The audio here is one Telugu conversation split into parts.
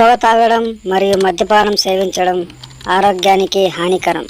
పొగ తాగడం మరియు మద్యపానం సేవించడం ఆరోగ్యానికి హానికరం.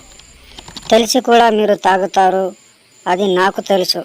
తెలిసి కూడా మీరు తాగుతారు. అది నాకు తెలుసు.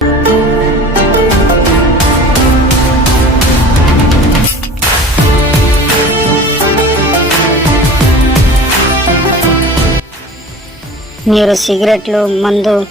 మీరు సిగరెట్లు మందు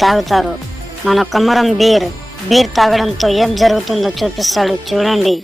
తాగుతారు. మన కొమ్మరం బీర్ బీర్ తాగడంతో ఏం జరుగుతుందో చూపిస్తాడు. చూడండి.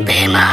భీమా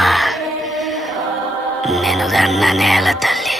నేను దన్న నేల తల్లి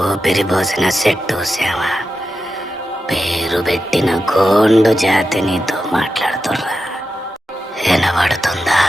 ఊపిరి పోసిన సెట్టు సేవ పేరు పెట్టిన గోండు జాతి నీతో మాట్లాడుతుర్రా. వినబడుతుందా?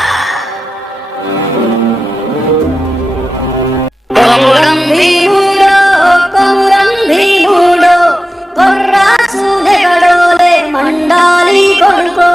మండాలి కొడుకో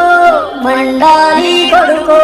మండాలి కొడుకో.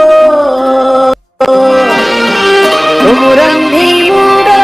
కొమురం భీముడో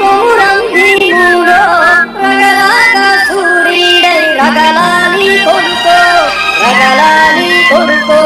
కొమురం భీముడో రగలాగ సూర్యుడై రగలాలి కొడుకో రగలాలి కొడుకో.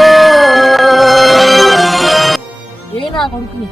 ఏనా కొడుకుని?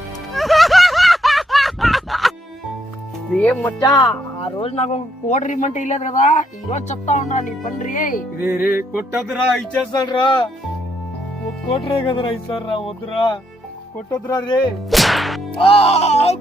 ఏం మచ్చా ఆ రోజు నాకు కోటర్ ఇమ్మంటే ఇవ్వలేదు కదా ఈ రోజు చెప్తా ఉన్నా నీ పండ్రి రే రే కొట్టొద్దురా ఇచ్చేస్తాడు రా కొట్టరే కదరా ఇస్తారా వద్దురా. కొట్టొద్దురా రే. ఆ,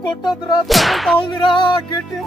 కొట్టొద్దురా తగ్గుతావుందిరా గట్టి.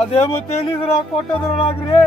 అదేమో తెలీదురా కొట్టొద్దురా నాకు రే.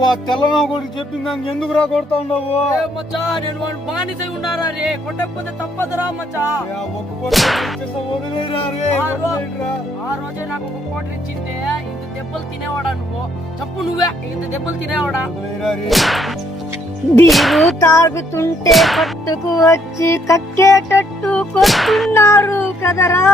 వా తెల్లనా కొడుకు చెప్పింది దానికి ఎందుకురా కొడతా ఉండవు ఏ మచ్చా నేను వాడు బానిసై ఉన్నారా రే? కొట్టకపోతే తప్పదురా మచ్చా. వదిలేరా రే? ఆ రో- రోజే నాకు ఒక కోటర్ ఇచ్చింటే దెబ్బలు తినేవాడా నువ్వు? చెప్పు నువ్వే. ఇంత దెబ్బలు తినేవాడా? బీరు తాగుతుంటే పట్టుకు వచ్చి కక్కేటట్టు కొట్టున్నారు కదరా.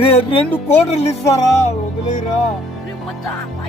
రే రెండు కోటర్లు ఇస్తారా? వదిలేరా?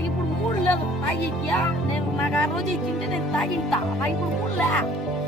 ఇప్పుడు మూడు లేదు. తాగిక్యా నేను నాకు ఆ రోజు ఇచ్చింటే నేను తాగింటా. ఇప్పుడు మూడు లే.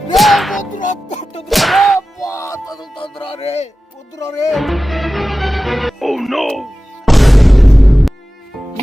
రే వద్దురా కొట్టదురా రే. అబ్బా, తగులుతుందిరా రే వద్దురా రే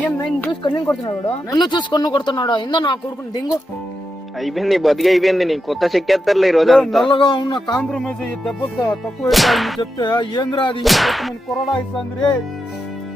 ఏం నేను చూసుకొని కొడుతున్నాడు నన్ను చూసుకొని కొడుతున్నాడు ఇందో నా కొడుకుని దింగు అయిపోయింది బతికి అయిపోయింది నీ కొత్త చెక్కేస్తారులే ఈ రోజు నల్లగా ఉన్న కాంప్రమైజ్ అయ్యి దెబ్బ తక్కువ నువ్వు చెప్తే ఏంద్రా అది కొరడా ఇస్తుంది రే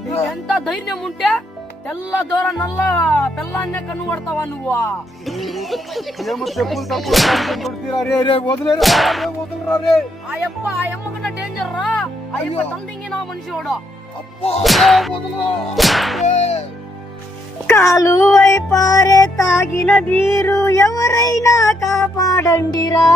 నీకెంత ధైర్యం ఉంటే తెల్ల దూర నల్ల పిల్లాన్నే కొడతావా నువ్వు ఏమో చెప్పులు తక్కువ అయిపోయి కొడుతీరా రే రే వదిలేరా రే వదిలేరా రే ఆ యప్ప ఆ యమ్మ కన్నా డేంజర్ రా ఆ యప్ప తందింగి నా మనిషి వాడు అబ్బా రే, వదిలేరా రే. కాలు పారే తాగిన బీరు ఎవరైనా కాపాడండిరా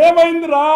ఏమైందిరా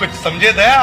कुछ समझे दया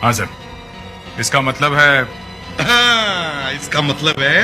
हाँ सर इसका मतलब है हाँ, इसका मतलब है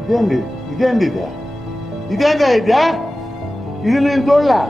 ఇదేంటి ఇదేంటి ఇదే ఇదేంటా ఇదే ఇది నేను చూడలే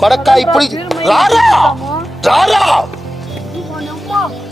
కొడక్క ఇప్పుడు రారా రారా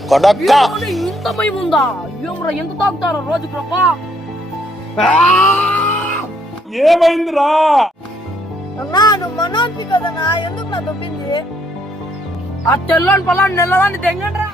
కొడక్క వీళ్ళలోనే ఇంత భయం ఉందా ఏమ్రా ఎంత తాగుతారో రోజు ప్రభా ఏమైందిరా అన్నా నువ్వు మనోజ్ఞి కదనా ఎందుకు నా దొబ్బింది ఆ తెల్లని పొలాన్ని నెల్లదాన్ని తెంగండ్రా.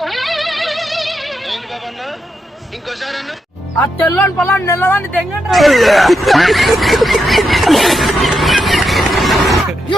ఆ తెల్లని పొలాన్ని నెల్లదాన్ని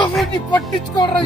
ఎవరిని పట్టించుకోరా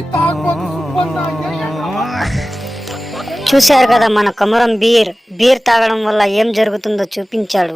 చూశారు కదా మన కొమరం బీర్. బీర్ తాగడం వల్ల ఏం జరుగుతుందో చూపించాడు.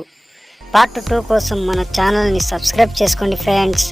పార్ట్ టూ కోసం మన ఛానల్ని సబ్స్క్రైబ్ చేసుకోండి ఫ్రెండ్స్.